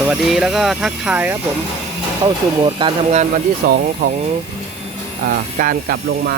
สวัสดีแล้วก็ทักทายครับผมเข้าสู่โหมดการทำงานวันที่ 2 ของอการกลับลงมา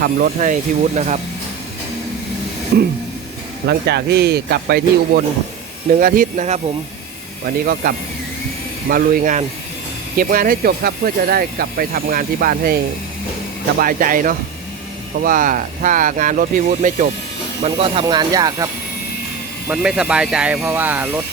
ทำรถให้พี่วุฒินะครับ หลังจากที่กลับไปที่อุบลหนึ่งอาทิตย์นะครับผมวันนี้ก็กลับมาลุยงาน เก็บงานให้จบครับเพื่อจะได้กลับไปทำงานที่บ้านให้สบายใจเนาะเพราะว่าถ้างานรถพี่วุฒิไม่จบ มันก็ทำงานยากครับ มันไม่สบายใจเพราะว่ารถ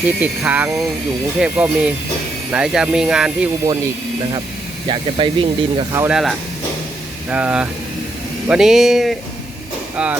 ที่ติดค้างอยู่กรุงเทพก็มีไหนจะมีงานที่อุบลอีกนะครับ อยากจะไปวิ่งดินกับเขาแล้วล่ะวันนี้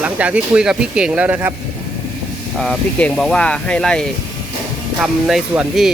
หลังจากที่คุยกับพี่เก่งแล้วนะครับพี่เก่งบอกว่าให้ไล่ทำในส่วนที่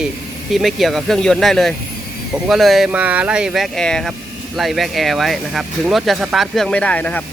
ที่ไม่เกี่ยวกับเครื่องยนต์ได้เลย ผมก็เลยมาไล่แวกแอร์ครับไล่แวกแอร์ไว้นะครับ ถึงรถจะสตาร์ทเครื่องไม่ได้นะครับ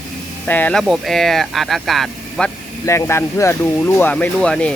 แต่ระบบแอร์อัดอากาศวัดแรงดันเพื่อดูรั่วไม่รั่วนี่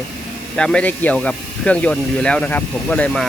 จะไม่ได้เกี่ยวกับเครื่องยนต์อยู่แล้วนะครับ ผมก็เลยมา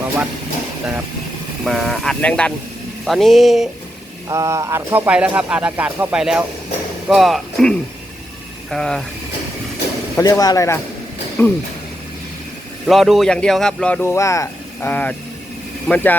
มาวัดนะครับ มาอัดแรงดัน ตอนนี้อัดเข้าไปแล้วครับอัดอากาศเข้าไปแล้ว ก็เออเขาเรียกว่าอะไรนะรอดูอย่างเดียวครับ รอดูว่าอ่ามันจะ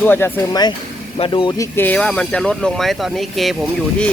รั่วจะซึมไหม มาดูที่เกว่ามันจะลดลงไหมตอนนี้เกผมอยู่ที่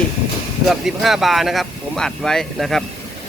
เกือบ 15 บาร์นะครับ ผมอัดไว้นะครับ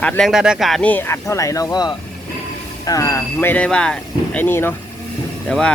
อัดแรงดันอากาศนี่อัดเท่าไหร่เราก็อ่าไม่ได้ว่าไอ้นี่เนาะแต่ว่า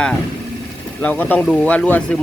เราก็ต้องดูว่ารั่วซึม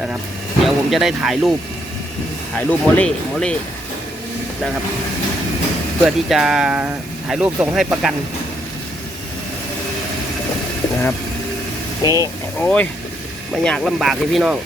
นะครับ เดี๋ยวผมจะได้ถ่ายรูป ถ่ายรูปโมเล่โมเล่นะครับ เพื่อที่จะถ่ายรูปส่งให้ประกันนะครับนี่โอ้ยไม่อยากลำบากเลยพี่น้อง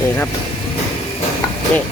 นี่ครับนี่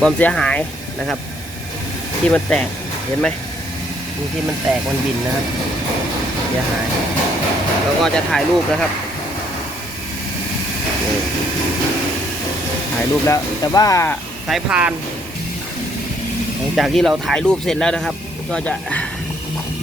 ความเสียหายนะครับ ที่มันแตกเห็นไหมที่มันแตกมันบินนะครับเสียหาย แล้วก็จะถ่ายรูปนะครับถ่ายรูปแล้ว แต่ว่าสายพานหลังจากที่เราถ่ายรูปเสร็จแล้วนะครับ ก็จะ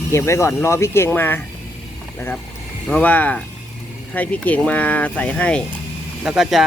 เก็บไว้ก่อนรอพี่เก่งมานะครับ เพราะว่าให้พี่เก่งมาใส่ให้ แล้วก็จะ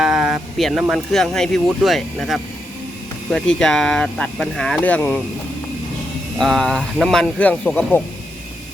เปลี่ยนน้ำมันเครื่องให้พี่วุฒิด้วยนะครับ พื่อที่จะตัดปัญหาเรื่องอน้ำมันเครื่องสกปรก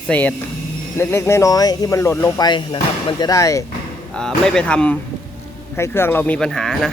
เศษเล็กๆน้อยๆที่มันหล่นลงไปนะครับ มันจะได้ไม่ไปทำให้เครื่องเรามีปัญหานะ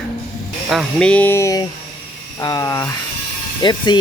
ะมีเอฟซี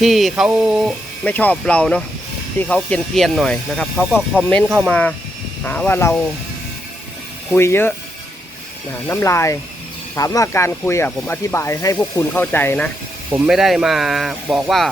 ที่เขาไม่ชอบเราเนาะที่เขาเกรียนๆหน่อยนะครับเขาก็คอมเมนต์เข้ามาหาว่าเราคุยเยอะน้ำลาย ถามว่าการคุยอะผมอธิบายให้พวกคุณเข้าใจนะ ผมไม่ได้มาบอกว่า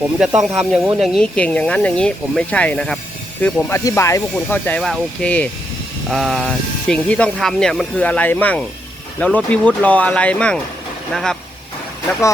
ผมจะต้องทำอย่างงู้นอย่างนี้เก่งอย่างนั้นอย่างนี้ผมไม่ใช่นะครับ คือผมอธิบายให้พวกคุณเข้าใจว่าโอเคเอ่อสิ่งที่ต้องทำเนี่ยมันคืออะไรมั่ง แล้วรถพิวุฒิรออะไรมั่งนะครับ แล้วก็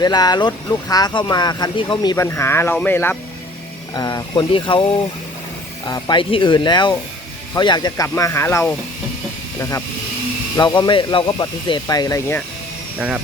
เวลารถลูกค้าเข้ามาคันที่เขามีปัญหาเราไม่รับคนที่เขาเอ่อไปที่อื่นแล้วเขาอยากจะกลับมาหาเรานะครับ เราก็ไม่เราก็ปฏิเสธไปอะไรเงี้ยนะครับ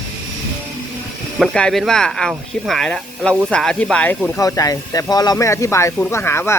มันกลายเป็นว่าเอาวชิบหายแล้วเราอุตส่าห์อธิบายให้คุณเข้าใจ แต่พอเราไม่อธิบายคุณก็หาว่า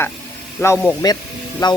เราหมกเม็ดเรา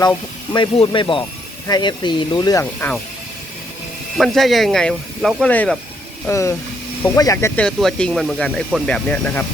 เราไม่พูดไม่บอกให้ FC รู้เรื่องเอาวมันใช่ยังไง เราก็เลยแบบ เออ ผมก็อยากจะเจอตัวจริงมันเหมือนกันไอ้คนแบบเนี้ยนะครับ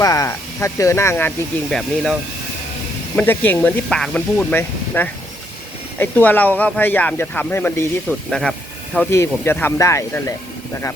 ว่าถ้าเจอหน้างานจริง ๆ แบบนี้แล้ว มันจะเก่งเหมือนที่ปากมันพูดไหมนะ ไอตัวเราก็พยายามจะทำให้มันดีที่สุดนะครับ เท่าที่ผมจะทำได้นั่นแหละนะครับ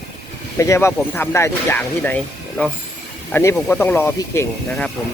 ไม่ใช่ว่าผมทำได้ทุกอย่างที่ไหนเนาะอันนี้ผมก็ต้องรอพี่เก่งนะครับ ผม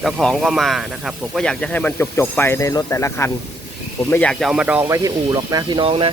เจ้าของก็มานะครับ ผมก็อยากจะให้มันจบๆไปในรถแต่ละคัน ผมไม่อยากจะเอามาดองไว้ที่อู่หรอกนะพี่น้องนะ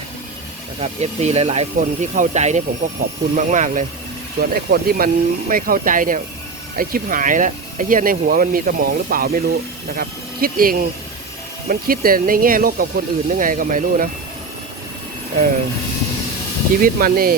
นะครับ FC หลาย ๆ คนที่เข้าใจนี่ผมก็ขอบคุณมากๆเลย ส่วนไอ้คนที่มันไม่เข้าใจเนี่ยไอ้ชิบหายแล้วไอ้เหี้ยในหัวมันมีสมองหรือเปล่าไม่รู้นะครับ คิดเอง มันคิดแต่ในแง่ลบกับคนอื่นยังไงก็ไม่รู้นะเออชีวิตมันนี่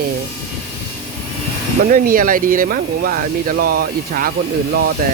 มันไม่มีอะไรดีเลยมั้งผมว่า มีแต่รออิจฉาคนอื่นรอแต่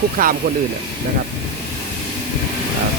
คุกคามคนอื่นนะครับ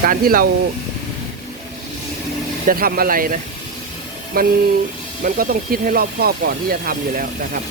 การที่เราจะทำอะไรนะ มันมันก็ต้องคิดให้รอบคอบก่อนที่จะทำอยู่แล้วนะครับ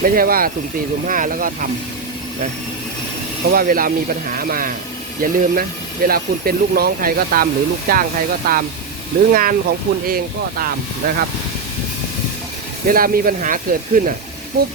ไม่ใช่ว่าสุ่มสี่สุ่มห้าแล้วก็ทำนะเพราะว่าเวลามีปัญหามา อย่าลืมนะ เวลาคุณเป็นลูกน้องใครก็ตาม หรือลูกจ้างใครก็ตาม หรืองานของคุณเองก็ตามนะครับ เวลามีปัญหาเกิดขึ้นอะปุ๊บ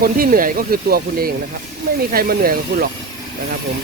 คนที่เหนื่อยก็คือตัวคุณเองนะครับ ไม่มีใครมาเหนื่อยกับคุณหรอกนะครับผม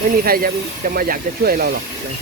ไม่มีใครจะจะมาอยากจะช่วยเราหรอกนะ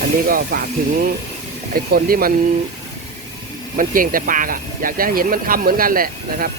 อันนี้ก็ฝากถึงไอ้คนที่มันมันเก่งแต่ปากอะ่ะ อยากจะเห็นมันทำเหมือนกันแหละนะครับ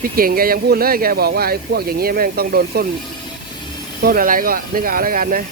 พี่เก่งแกยังพูดเลยแกบอกว่าไอ้พวกอย่างนี้แม่งต้องโดนส้น ส้นอะไรก็นึกเอาแล้วกันนะ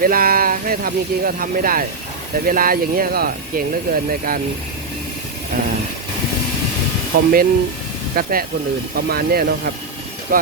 เวลาให้ทำจริงๆก็ทำไม่ได้ แต่เวลาอย่างเงี้ยก็เก่งเหลือเกินในการอคอมเมนต์กระแตะคนอื่นประมาณเนี้ยเนาะครับ ก็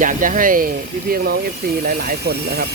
อยากจะให้พี่ๆน้องๆ FC หลาย ๆ คนนะครับ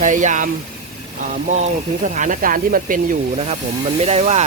พยายามอมองถึงสถานการณ์ที่มันเป็นอยู่นะครับ ผมมันไม่ได้ว่า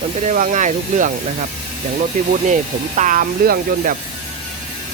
มันไม่ได้ว่าง่ายทุกเรื่องนะครับ อย่างรถพี่วุฒินี่ผมตามเรื่องจนแบบ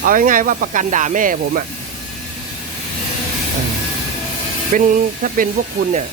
เอาง่ายๆว่าประกันด่าแม่ผมอะ่ะเป็นถ้าเป็นพวกคุณเนี่ย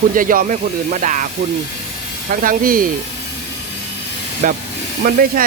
คุณจะยอมให้คนอื่นมาด่าคุณ ทั้งๆที่ แบบมันไม่ใช่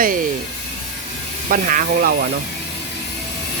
ปัญหาของเราอะเนาะ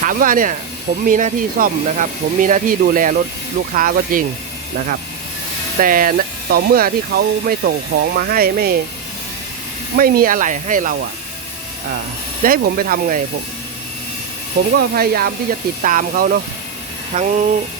ถามว่าเนี่ย ผมมีหน้าที่ซ่อมนะครับ ผมมีหน้าที่ดูแลรถลูกค้าก็จริงนะครับ แต่ต่อเมื่อที่เขาไม่ส่งของมาให้ไม่ ไม่มีอะไรให้เราอะอ่าจะให้ผมไปทำไงผม ผมก็พยายามที่จะติดตามเขาเนาะทั้ง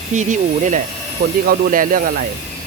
พี่ที่อู่นี่แหละ คนที่เขาดูแลเรื่องอะไร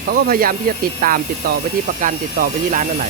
เขาก็พยายามที่จะติดตามติดต่อไปที่ประกันติดต่อไปที่ร้านอะไร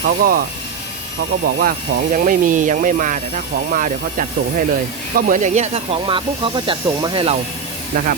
เขาก็เขาก็บอกว่าของยังไม่มียังไม่มาแต่ถ้าของมาเดี๋ยวเขาจัดส่งให้เลย ก็เหมือนอย่างเงี้ยถ้าของมาปุ๊บเขาก็จัดส่งมาให้เรานะครับ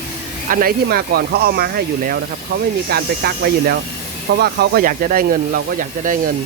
อันไหนที่มาก่อนเขาเอามาให้อยู่แล้วนะครับเขาไม่มีการไปกักไว้อยู่แล้ว เพราะว่าเขาก็อยากจะได้เงิน เราก็อยากจะได้เงิน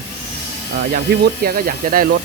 เอ่ออย่างพี่วุฒิแกก็อยากจะได้รถ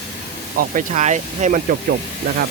ออกไปใช้ให้มันจบๆนะครับ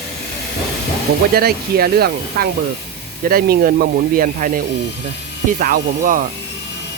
ผมก็จะได้เคลียร์เรื่องตั้งเบิก จะได้มีเงินมาหมุนเวียนภายในอู่นะพี่สาวผมก็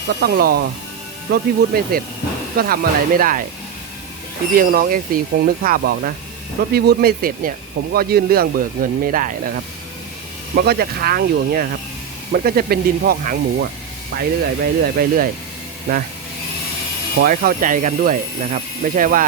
ก็ต้องรอรถพี่วุฒิไม่เสร็จก็ทำอะไรไม่ได้ พี่เพี่น้องเอซีคงนึกภาพบอกนะรถพี่วุฒิไม่เสร็จเนี่ยผมก็ยื่นเรื่องเบิกเงินไม่ได้นะครับ มันก็จะค้างอยู่อย่างเงี้ยครับ มันก็จะเป็นดินพอกหางหมูอะไปเรื่อยไปเรื่อยไปเรื่อยนะ ขอให้เข้าใจกันด้วยนะครับ ไม่ใช่ว่า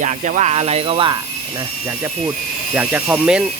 อยากจะว่าอะไรก็ว่านะอยากจะพูด อยากจะคอมเมนต์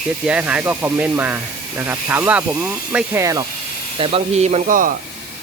เสียเสียหายก็คอมเมนต์มานะครับ ถามว่าผมไม่แคร์หรอก แต่บางทีมันก็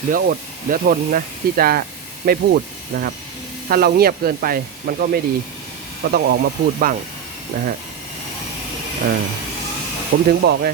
เหลืออดเหลือทนนะที่จะไม่พูดนะครับ ถ้าเราเงียบเกินไปมันก็ไม่ดี ก็ต้องออกมาพูดบ้างนะฮะผมถึงบอกไง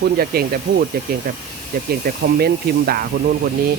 คุณอย่าเก่งแต่พูดอย่าเก่งแต่อย่าเก่งแต่คอมเมนต์พิมพ์ด่าคนนู้นคนนี้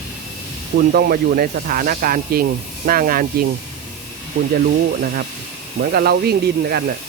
คุณต้องมาอยู่ในสถานการณ์จริง หน้างานจริง คุณจะรู้นะครับ เหมือนกับเราวิ่งดินกันน่ะ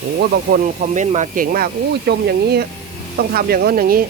โอ้ยบางคนคอมเมนต์มาเก่งมากอู้จมอย่างนี้ ต้องทำอย่างนั้นอย่างนี้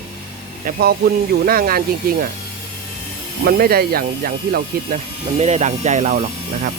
แต่พอคุณอยู่หน้างานจริง ๆอะมันไม่ได้อย่างอย่างที่เราคิดนะ มันไม่ได้ดังใจเราหรอกนะครับ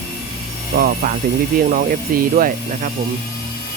ก็ฝากถึงพี่ๆน้อง FC ด้วยนะครับผม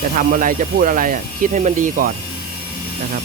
จะทำอะไรจะพูดอะไรอะคิดให้มันดีก่อนนะครับ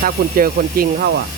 ถ้าคุณเจอคนจริงเข้าอะ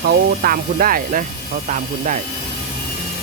เขาตามคุณได้นะเขาตามคุณได้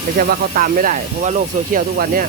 ไม่ใช่ว่าเขาตามไม่ได้ เพราะว่าโลกโซเชียลทุกวันเนี้ย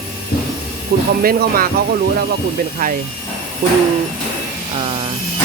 คุณคอมเมนต์เข้ามาเขาก็รู้แล้วว่าคุณเป็นใคร คุณ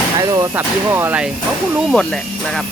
ใช้โทรศัพท์ยี่ห้ออะไรเขาก็รู้หมดแหละนะครับ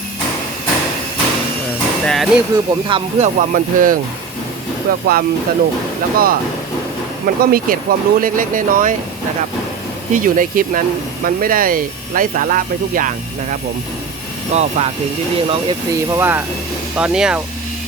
แต่นี่คือผมทำเพื่อความบันเทิง เพื่อความสนุกแล้วก็มันก็มีเกร็ดความรู้เล็กๆน้อยๆนะครับ ที่อยู่ในคลิปนั้นมันไม่ได้ไร้สาระไปทุกอย่างนะครับ ผมก็ฝากถึงพี่ๆน้อง FC เพราะว่าตอนนี้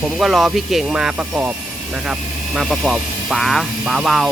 ผมก็รอพี่เก่งมาประกอบนะครับ มาประกอบฝาฝาวาล์ว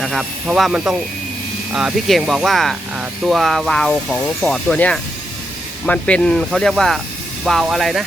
นะครับ เพราะว่ามันต้อง พี่เก่งบอกว่าตัววาลของฟอร์ดตัวเนี้ยมันเป็นเขาเรียกว่าวาลอะไรนะ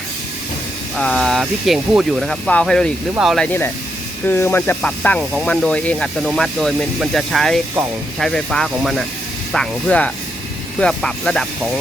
พี่เก่งพูดอยู่นะครับวาลไฮดรอลิกหรือวาลอะไรนี่แหละคือมันจะปรับตั้งของมันโดยเองอัตโนมัติ โดยมันมันจะใช้กล่องใช้ไฟฟ้าของมันอะสั่งเพื่อเพื่อปรับระดับของ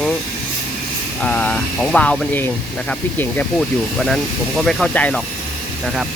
อของวาลมันเองนะครับพี่เก่งแกพูดอยู่วันนั้นผมก็ไม่เข้าใจหรอกนะครับ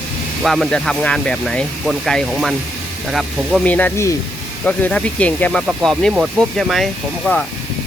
ว่ามันจะทำงานแบบไหนกลไกของมันนะครับ ผมก็มีหน้าที่ ก็คือถ้าพี่เก่งแกมาประกอบนี่หมดปุ๊บใช่ไหมผมก็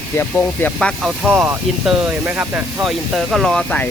เสียบปงเสียบปลั๊กเอาท่ออินเตอร์เห็นไหมครับเนี่ยท่ออินเตอร์ก็รอใส่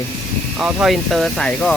เอาท่ออินเตอร์ใส่ก็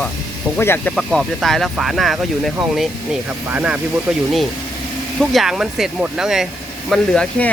ผมก็อยากจะประกอบจะตายแล้วฝาหน้าก็อยู่ในห้องนี้นี่ครับฝาหน้าพี่วุฒิก็อยู่นี่ ทุกอย่างมันเสร็จหมดแล้วไง มันเหลือแค่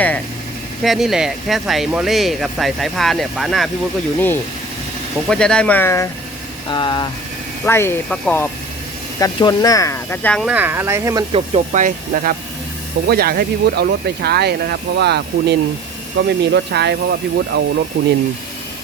แค่นี่แหละ แค่ใส่โมอเล่กับใส่สายพานเนี่ยฝาหน้าพี่วุฒิก็อยู่นี่ ผมก็จะได้มาไล่ประกอบกันชนหน้ากระจังหน้าอะไรให้มันจบจบไปนะครับ ผมก็อยากให้พี่วุฒิเอารถไปใช้นะครับ เพราะว่าครูนินก็ไม่มีรถใช้ เพราะว่าพี่วุฒิเอารถครูนิน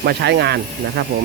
มาใช้งานนะครับ ผม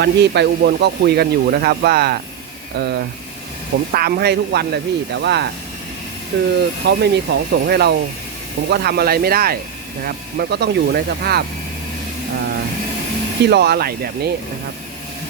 วันที่ไปอุบลก็คุยกันอยู่นะครับ ว่าเออผมตามให้ทุกวันเลยพี่ แต่ว่าคือเขาไม่มีของส่งให้เรา ผมก็ทำอะไรไม่ได้นะครับ มันก็ต้องอยู่ในสภาพที่รออะไหล่แบบนี้นะครับ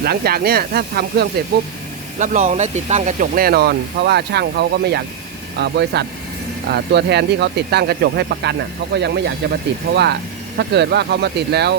หลังจากเนี้ยถ้าทำเครื่องเสร็จปุ๊บรับรองได้ติดตั้งกระจกแน่นอน เพราะว่าช่างเขาก็ไม่อยาก บริษัทตัวแทนที่เขาติดตั้งกระจกให้ประกันอะเขาก็ยังไม่อยากจะมาติด เพราะว่าถ้าเกิดว่าเขามาติดแล้ว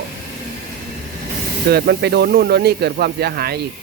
เกิดมันไปโดนนู่นโดนนี่เกิดความเสียหายอีก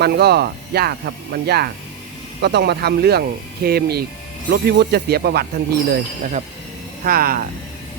มันก็ยากครับมันยาก ก็ต้องมาทำเรื่องเคมอีกรถพิวุฒิจะเสียประวัติทันทีเลยนะครับ ถ้า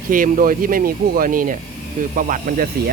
เคมโดยที่ไม่มีคู่กรณีเนี่ย คือประวัติมันจะเสีย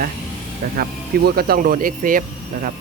นะครับพี่วุฒิก็ต้องโดนเอ็กเซฟนะครับ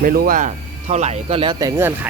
ไม่รู้ว่าเท่าไหร่ก็แล้วแต่เงื่อนไข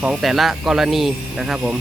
ของแต่ละกรณีนะครับผม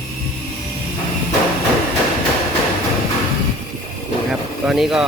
นี่ครับตอนนี้ก็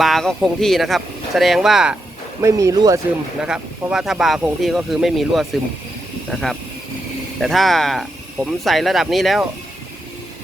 บาร์ก็คงที่นะครับ แสดงว่าไม่มีรั่วซึมนะครับ เพราะว่าถ้าบาร์คงที่ก็คือไม่มีรั่วซึมนะครับ แต่ถ้าผมใส่ระดับนี้แล้ว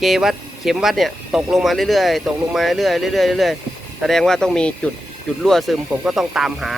เกวัดเข็มวัดเนี่ยตกลงมาเรื่อยๆ ตกลงมาเรื่อยๆเรื่อยๆเรื่อยๆแสดงว่าต้องมีจุดจุดรั่วซึม ผมก็ต้องตามหา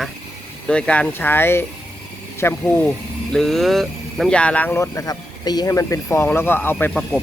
โดยการใช้แชมพู หรือน้ำยาล้างรถนะครับ ตีให้มันเป็นฟองแล้วก็เอาไปประกบ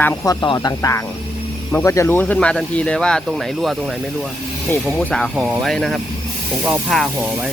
ตามข้อต่อต่างๆ มันก็จะรู้ขึ้นมาทันทีเลยว่าตรงไหนรั่วตรงไหนไม่รั่ว นี่ผมอุตส่าห์ห่อไว้นะครับ ผมก็เอาผ้าห่อไว้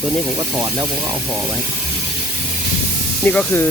ตัวนี้ผมก็ถอดแล้วผมก็เอาห่อไว้ นี่ก็คือ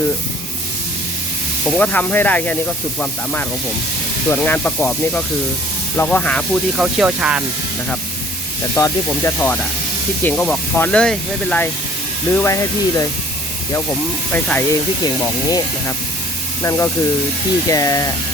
ผมก็ทำให้ได้แค่นี้ก็สุดความสามารถของผม ส่วนงานประกอบนี่ก็คือ เราก็หาผู้ที่เขาเชี่ยวชาญนะครับ แต่ตอนที่ผมจะถอดอะพี่เก่งก็บอกถอดเลยไม่เป็นไรรื้อไว้ให้พี่เลย เดี๋ยวผมไปใส่เองพี่เก่งบอกงี้นะครับ นั่นก็คือพี่แก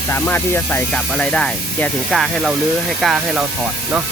สามารถที่จะใส่กลับอะไรได้ แกถึงกล้าให้เราลื้อให้กล้าให้เราถอดเนาะ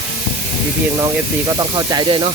พี่พีน้อง FC ก็ต้องเข้าใจด้วยเนาะ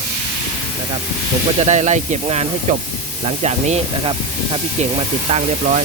นะครับ ผมก็จะได้ไล่เก็บงานให้จบหลังจากนี้นะครับ ถ้าพี่เก่งมาติดตั้งเรียบร้อย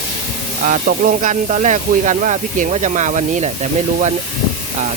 อตกลงกันตอนแรกคุยกันว่าพี่เก่งว่าจะมาวันนี้แหละ แต่ไม่รู้ว่า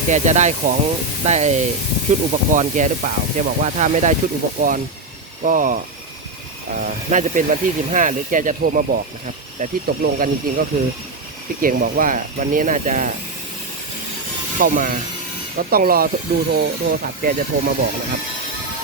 แกจะได้ของได้ชุดอุปกรณ์แกหรือเปล่าแกบอกว่าถ้าไม่ได้ชุดอุปกรณ์ก็ น่าจะเป็นวันที่ 15 หรือแกจะโทรมาบอกนะครับ แต่ที่ตกลงกันจริงๆก็คือพี่เก่งบอกว่าวันนี้น่าจะเข้ามา ก็ต้องรอดูโทรโทรศัพท์แกจะโทรมาบอกนะครับ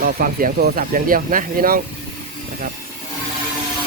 รอฟังเสียงโทรศัพท์อย่างเดียวนะพี่น้องนะครับ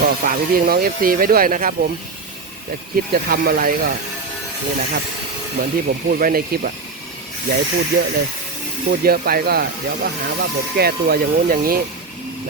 ก็ฝากพี่ๆน้อง FC ไว้ด้วยนะครับ ผมจะคิดจะทำอะไรก็นี่นะครับ เหมือนที่ผมพูดไว้ในคลิปอะอย่าให้พูดเยอะเลย พูดเยอะไปก็ เดี๋ยวก็หาว่าผมแก้ตัวอย่างงู้นอย่างนี้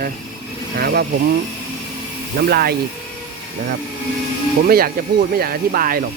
นะ หาว่าผมน้ำลายอีกนะครับ ผมไม่อยากจะพูดไม่อยากอธิบายหรอก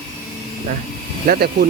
นะแล้วแต่คุณ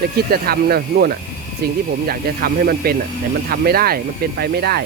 จะคิดจะทำนะนู่นอะ สิ่งที่ผมอยากจะทำให้มันเป็นอะ แต่มันทำไม่ได้มันเป็นไปไม่ได้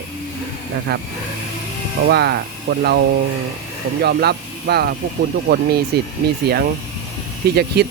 นะครับ เพราะว่าคนเราผมยอมรับว่าพวกคุณทุกคนมีสิทธิ์มีเสียงที่จะคิด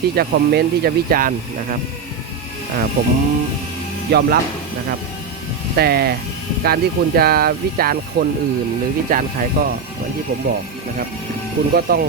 ที่จะคอมเมนต์ที่จะวิจารณ์นะครับผมยอมรับนะครับ แต่ การที่คุณจะวิจารณ์คนอื่น หรือวิจารณ์ใครก็เหมือนที่ผมบอกนะครับ คุณก็ต้อง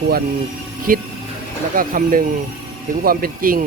ควรคิดแล้วก็คำนึงถึงความเป็นจริง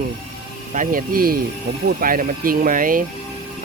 สาเหตุที่ผมพูดไปนะมันจริงไหม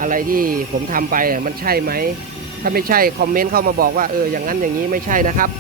อะไรที่ผมทำไปมันใช่ไหมถ้าไม่ใช่คอมเมนต์เข้ามาบอกว่าเอออย่างนั้นอย่างนี้ไม่ใช่นะครับ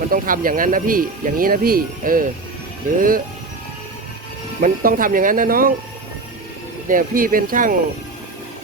มันต้องทำอย่างนั้นนะพี่อย่างนี้นะพี่ เออ หรือ มันต้องทำอย่างนั้นนะน้องเนี่ยพี่เป็นช่าง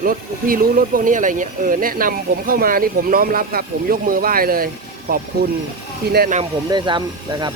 รถพี่รู้รถพวกนี้อะไรเงี้ยเออแนะนำผมเข้ามานี่ผมน้อมรับครับ ผมยกมือไหว้เลย ขอบคุณที่แนะนำผมด้วยซ้ำนะครับ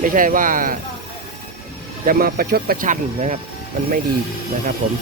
ไม่ใช่ว่า จะมาประชดประชันนะครับ มันไม่ดีนะครับ ผม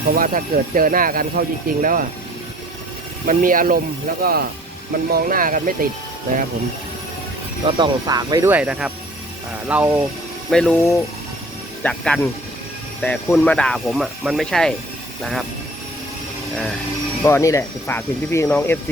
เพราะว่าถ้าเกิดเจอหน้ากันเข้าจริง ๆ แล้วอะมันมีอารมณ์แล้วก็มันมองหน้ากันไม่ติดนะครับ ผมก็ต้องฝากไว้ด้วยนะครับเราไม่รู้จักกัน แต่คุณมาด่าผมอะมันไม่ใช่นะครับ อ่าก็นี่แหละฝากถึงพี่ๆน้อง FC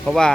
เพราะว่า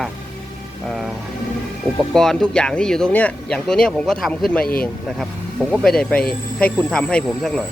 อุปกรณ์ทุกอย่างที่อยู่ตรงเนี้ยอย่างตัวเนี้ยผมก็ทำขึ้นมาเองนะครับ ผมก็ไปได้ไปให้คุณทำให้ผมสักหน่อย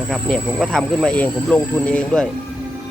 นะครับเนี่ยผมก็ทำขึ้นมาเอง ผมลงทุนเองด้วย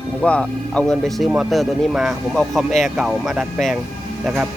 ผมก็เอาเงินไปซื้อมอเตอร์ตัวนี้มา ผมเอาคอมแอร์เก่ามาดัดแปลงนะครับ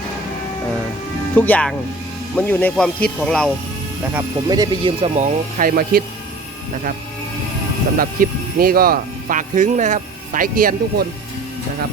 ทุกอย่างมันอยู่ในความคิดของเรานะครับ ผมไม่ได้ไปยืมสมองใครมาคิดนะครับสำหรับคลิปนี้ก็ฝากถึงนะครับ สายเกียนทุกคนนะครับ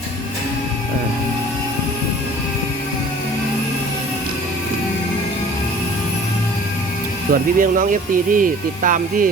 ส่วนพี่เพียงน้องเอฟซีที่ติดตามที่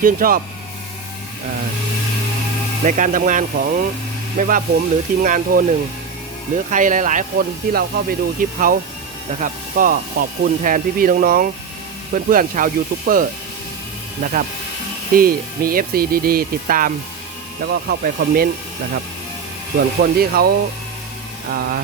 ชื่นชอบอในการทำงานของไม่ว่าผมหรือทีมงานโทรหนึ่งหรือใครหลาย ๆ คนที่เราเข้าไปดูคลิปเขานะครับ ก็ขอบคุณแทนพี่ ๆ น้อง ๆ เพื่อน ๆ ชาวยูทูบเบอร์นะครับ ที่มี FC ดี ๆ ติดตาม แล้วก็เข้าไปคอมเมนต์นะครับ ส่วนคนที่เขาา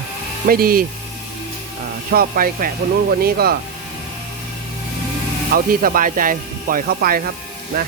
ไม่ดีอชอบไปแขวะคนนู้นคนนี้ก็ เอาที่สบายใจปล่อยเข้าไปครับนะ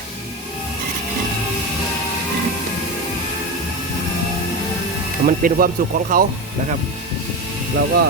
มันเป็นความสุขของเขานะครับ เราก็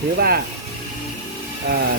ถือว่าเอ่อ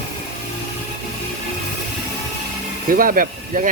ถือว่าแบบยังไง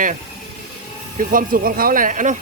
คือความสุขของเขาแหละอะเนาะ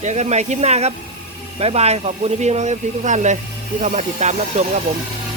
เจอกันใหม่คลิปหน้าครับบายบาย ขอบคุณพี่น้องเอฟซีทุกท่านเลย ที่เข้ามาติดตามรับชมครับผม